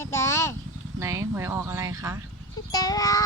จะได้ไหนหวยออกอะไรคะจะรอ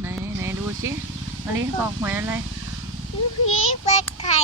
ไหนไหนดูสิมาลิบอกหวยอะไรพี่พี่เป็นไข่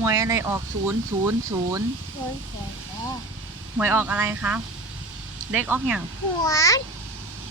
หวยอะไรออกศูนย์ศูนย์ศูนย์หัวเสือหวยออกอะไรคะเลขออกอย่างหัว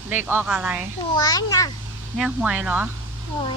เลขออกอะไรหัวน่ะเนี่ยหวยเหรอหัว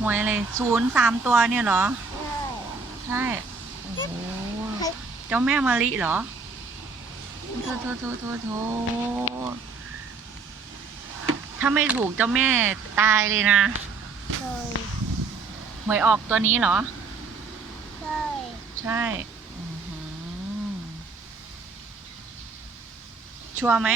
หวยอะไรศูนย์สามตัวเนี่ยเหรอเออใช่โอ้โหเจ้าแม่มาลิเหรอ โทโทโทโทโทถ้าไม่ถูกเจ้าแม่ตายเลยนะเคยหวยออกตัวนี้เหรอเคยใช่อื้อหือชัวร์ไหม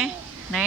ไหน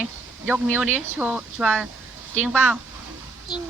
ยกนิ้วดิชัวร์ชัวร์จริงเปล่า จริง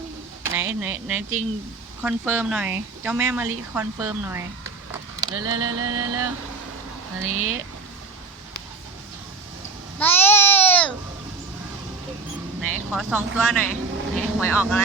ไหนไหนไหนจริงคอนเฟิร์มหน่อย เจ้าแม่มาลิคอนเฟิร์มหน่อย เร็วเร็วเร็วเร็วเร็วเร็วมาลิ เร็ว ไหน ขอสองตัวหน่อยไหนหวยออกอะไร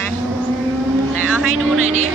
ไหนเอาให้ดูหน่อยดิ